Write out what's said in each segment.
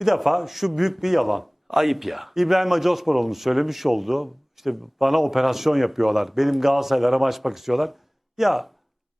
Bir defa şu büyük bir yalan. Ayıp ya. İbrahim Hacı Osmanoğlu'nun söylemiş olduğu işte bana operasyon yapıyorlar. Benim Galatasaray'lara açmak istiyorlar. Ya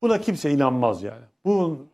buna kimse inanmaz yani. Bunun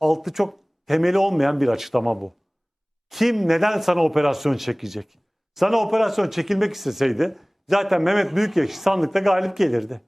altı çok temeli olmayan bir açıklama bu. Kim neden sana operasyon çekecek? Sana operasyon çekilmek isteseydi zaten Mehmet Büyükekşi sandıkta galip gelirdi.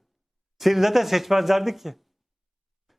Seni zaten seçmezlerdi ki.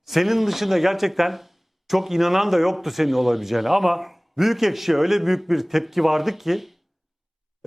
Senin dışında gerçekten çok inanan da yoktu senin olabileceğine ama Büyükekşi'ye öyle büyük bir tepki vardı ki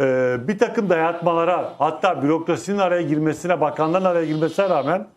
e, bir takım dayatmalara hatta bürokrasinin araya girmesine, bakanların araya girmesine rağmen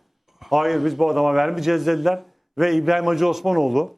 hayır biz bu adama vermeyeceğiz dediler. Ve İbrahim Hacı Osmanoğlu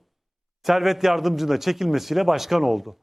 servet yardımcına çekilmesiyle başkan oldu.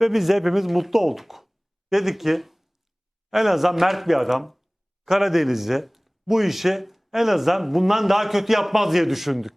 Ve biz hepimiz mutlu olduk. Dedik ki en azından mert bir adam Karadeniz'de bu işi en azından bundan daha kötü yapmaz diye düşündük.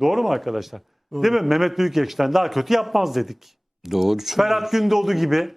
Doğru mu arkadaşlar? Değil mi? Mehmet Büyükekşi'den daha kötü yapmaz dedik. Doğru. Ferhat Gündoğdu gibi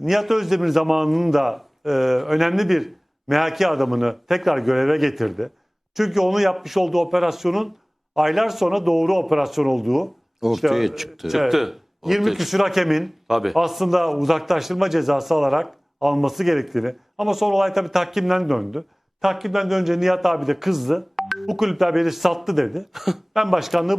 Nihat Özdemir zamanının da e, önemli bir MHK adamını tekrar göreve getirdi. Çünkü onun yapmış olduğu operasyonun aylar sonra doğru operasyon olduğu Ortaya işte, çıktı. e, Çıktı. 20 Ortaya küsur hakemin Tabii. aslında uzaklaştırma cezası alarak alması gerektiğini. Ama sonra olay tabii tahkimden döndü. Tahkimden dönünce Nihat abi de kızdı. Bu kulüpler beni sattı dedi. Ben başkanlığı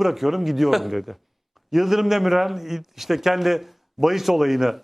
bırakıyorum gidiyorum dedi. Yıldırım Demirel işte kendi bahis olayını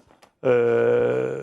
eee,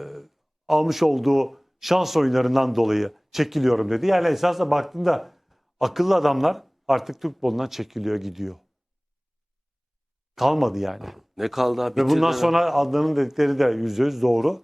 almış olduğu şans oyunlarından dolayı çekiliyorum dedi. Yani esasında baktığında akıllı adamlar artık Türk futbolundan çekiliyor gidiyor. Kalmadı yani. Ne kaldı abi? Ve bundan sonra Adnan'ın dedikleri de yüzde yüz doğru.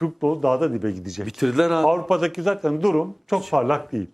Türk futbolu daha da dibe gidecek. Bitirdiler abi. Avrupa'daki zaten durum çok parlak değil.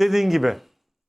Dediğin gibi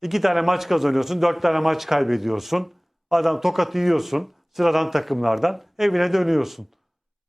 iki tane maç kazanıyorsun, dört tane maç kaybediyorsun. Adam tokat yiyorsun sıradan takımlardan evine dönüyorsun.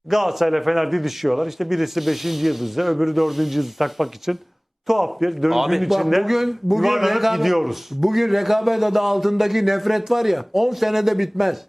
Galatasaray'la Fener didişiyorlar. İşte birisi 5. yıldızda öbürü 4. yıldızı takmak için tuhaf bir döngünün Abi, içinde bugün bugün rekabet, gidiyoruz. bugün rekabet adı altındaki nefret var ya 10 senede bitmez.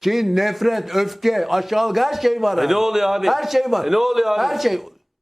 Kin, nefret, öfke, aşağılık her şey var. E abi. ne oluyor abi? Her şey var. E ne oluyor abi? Her şey.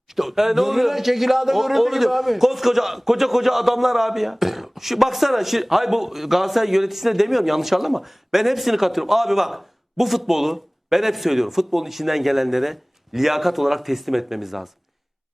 İşte E ne oluyor? görünen O- onu gibi diyor. abi. Koskoca koca koca adamlar abi ya. Şu baksana şu hay bu Galatasaray yöneticisine demiyorum yanlış anlama. Ben hepsini katılıyorum. Abi bak bu futbolu ben hep söylüyorum. Futbolun içinden gelenlere liyakat olarak teslim etmemiz lazım.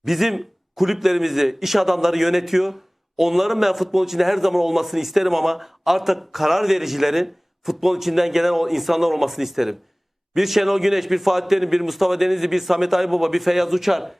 Bizim kulüplerimizi iş adamları yönetiyor. Onların ben futbolun içinde her zaman olmasını isterim ama artık karar vericilerin futbolun içinden gelen o insanlar olmasını isterim. Bir Şenol Güneş, bir Fatih Terim, bir Mustafa Denizli, bir Samet Aybaba, bir Feyyaz Uçar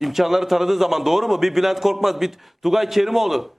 imkanları tanıdığı zaman doğru mu? Bir Bülent Korkmaz, bir Tugay Kerimoğlu,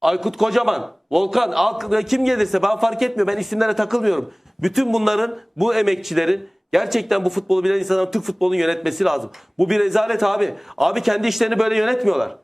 Aykut Kocaman, Volkan, Alk- kim gelirse ben fark etmiyor. Ben isimlere takılmıyorum. Bütün bunların, bu emekçilerin gerçekten bu futbolu bilen insanların Türk futbolunu yönetmesi lazım. Bu bir rezalet abi. Abi kendi işlerini böyle yönetmiyorlar.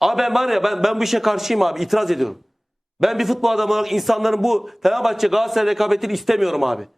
Abi ben var ya ben, ben bu işe karşıyım abi. itiraz ediyorum. Ben bir futbol adamı olarak insanların bu Fenerbahçe Galatasaray rekabetini istemiyorum abi.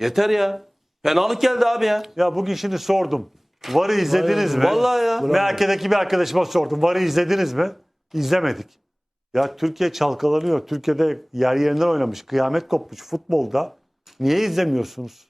Yeter ya. Fenalık geldi abi ya. Ya bugün şimdi sordum. Varı izlediniz mi? Vallahi ya. MHK'deki bir arkadaşıma sordum. Varı izlediniz mi? İzlemedik. Ya Türkiye çalkalanıyor. Türkiye'de yer yerinden oynamış. Kıyamet kopmuş futbolda. Niye izlemiyorsunuz?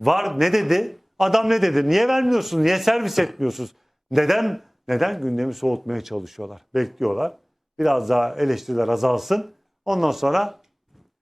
Var ne dedi? Adam ne dedi? Niye vermiyorsunuz? Niye servis etmiyorsunuz? Neden neden gündemi soğutmaya çalışıyorlar? Bekliyorlar. Biraz daha eleştiriler azalsın. Ondan sonra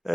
e,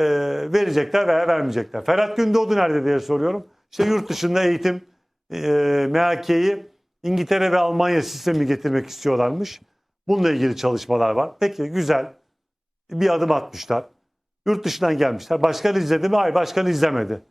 verecekler veya vermeyecekler. Ferhat Gündoğdu nerede diye soruyorum. İşte yurt dışında eğitim e, MHK'yi İngiltere ve Almanya sistemi getirmek istiyorlarmış. Bununla ilgili çalışmalar var. Peki güzel. Bir adım atmışlar. Yurt dışından gelmişler. Başkan izledi mi? Hayır başkan izlemedi.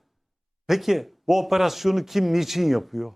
Peki bu operasyonu kim niçin yapıyor?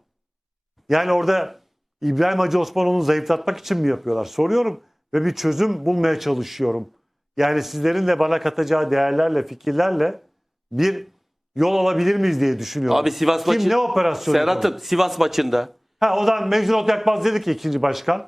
Yani orada İbrahim Hacı Osmanoğlu'nu zayıflatmak için mi yapıyorlar? Soruyorum ve bir çözüm bulmaya çalışıyorum. Yani sizlerin de bana katacağı değerlerle, fikirlerle bir yol alabilir miyiz diye düşünüyorum. Abi Sivas Kim maçı- ne operasyon yapıyor? Serhat'ım Sivas maçında Ha, o zaman Mecnun Yakmaz dedi ki ikinci başkan.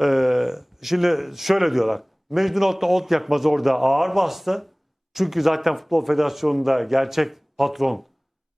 Ee, şimdi şöyle diyorlar. Mecnun Ot Yakmaz orada ağır bastı. Çünkü zaten Futbol Federasyonu'nda gerçek patron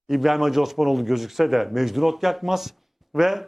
İbrahim Hacı Osmanoğlu gözükse de Mecnun Ot Yakmaz. Ve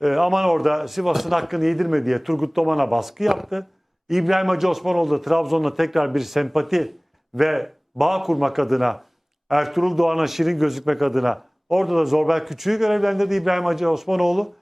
e, aman orada Sivas'ın hakkını yedirme diye Turgut Doman'a baskı yaptı. İbrahim Hacı Osmanoğlu da Trabzon'la tekrar bir sempati ve bağ kurmak adına Ertuğrul Doğan'a şirin gözükmek adına orada da Zorbel Küçük'ü görevlendirdi İbrahim Hacı Osmanoğlu.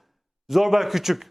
Zorbel Küçük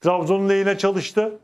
Trabzon'un lehine çalıştı.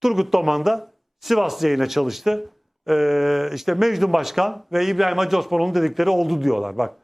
Turgut Doman da Sivas lehine çalıştı. Ee, işte Mecnun Başkan ve İbrahim Hacı Osmanoğlu'nun dedikleri oldu diyorlar. Bak